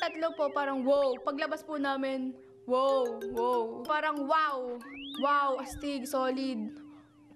tatlo po parang wow. Paglabas po namin, wow, wow. Parang wow, wow, astig, solid.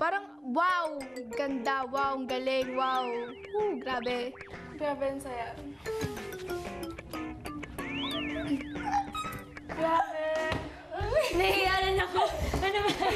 Parang wow, ganda, wow, ang galing, wow. Woo, grabe. Grabe ang saya. grabe. Nahiyaran ako. Ano ba?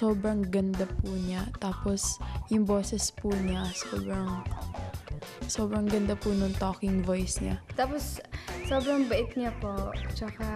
sobrang ganda po niya. Tapos, yung boses po niya, sobrang, sobrang ganda po nung talking voice niya. Tapos, sobrang bait niya po. Tsaka,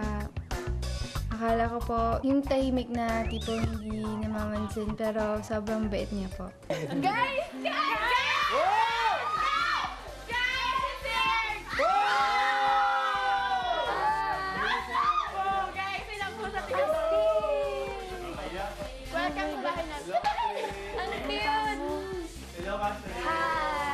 akala ko po, yung tahimik na tipo hindi namamansin, pero sobrang bait niya po. Guys! Guys! Guys!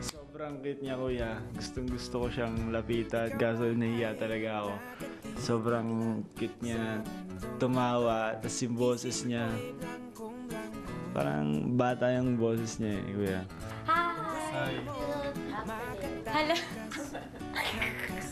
Sobrang cute niya kuya. Gustong gusto ko siyang lapitan. Kaso nahiya talaga ako. Sobrang cute niya. Tumawa. Tapos yung boses niya. Parang bata yung boses niya eh, kuya. Hi! Hello.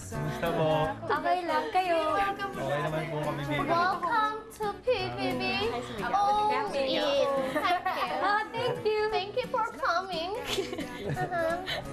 Gusto mo? Okay lang kayo. Okay naman po kami dito. Welcome to PBB. Oh, in.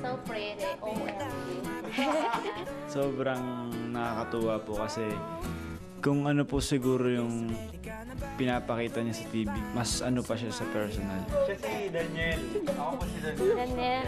So pretty. OMG. Sobrang nakakatuwa po kasi kung ano po siguro yung pinapakita niya sa TV, mas ano pa siya sa personal. Siya si Daniel. Ako po si Daniel. Daniel.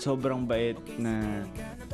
Sobrang bait na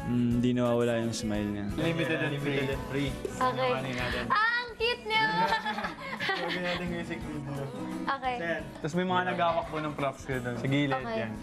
mm, di nawawala yung smile niya. Limited and free. free. Okay. Ah! Sabi natin music video. Okay. Tapos may mga nagawak po ng props ko doon. Sa gilid Okay. yan.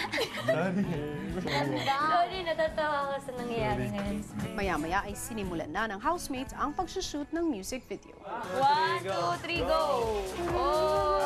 Sorry, natatawa ako sa nangyayari ngayon. Maya-maya ay sinimulan na ng housemates ang pagsushoot ng music video. One, two, three, go! Oh!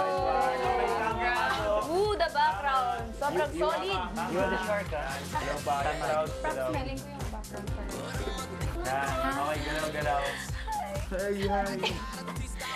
Ooh, the background. Sobrang solid. You are the shark, ha? Yung background. Smelling ko yung background pa rin. Yan. Okay, galaw-galaw.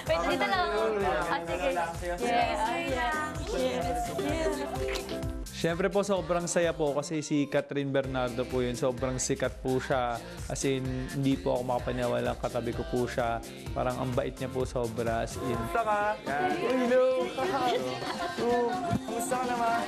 Wait, dito lang. Ah, sige. Yes, yes, yes. Siyempre po sobrang saya po kasi si Catherine Bernardo po yun. Sobrang sikat po siya. As in, hindi po ako makapaniwala. Katabi ko po siya. Parang ang bait niya po sobra. As in. Kamusta ka? Yan. Uy, hello! Kamusta ka naman?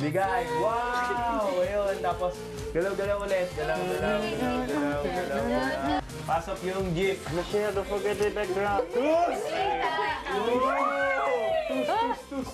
Bigay! Wow! Tapos galaw-galaw ulit. Galaw-galaw, galaw-galaw, galaw. Pasok yung jeep. Michelle, don't forget the background.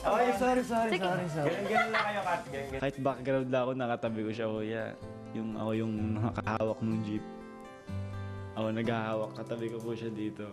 Ay, sorry, sorry, sorry, sorry. Ganun-ganun lang kayo, Kat. Ganun-ganun. Kahit background lang ako, nakatabi ko siya, kuya. Yung ako yung nakahawak ng jeep. Ako naghahawak, katabi ko po siya dito.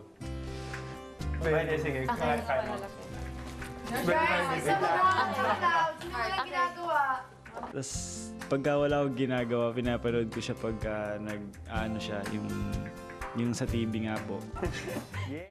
Pwede, sige. Okay. Kaya mo. Tapos, pagka wala akong ginagawa, pinapanood ko siya pagka nag, ano siya, yung, yung sa TV nga po.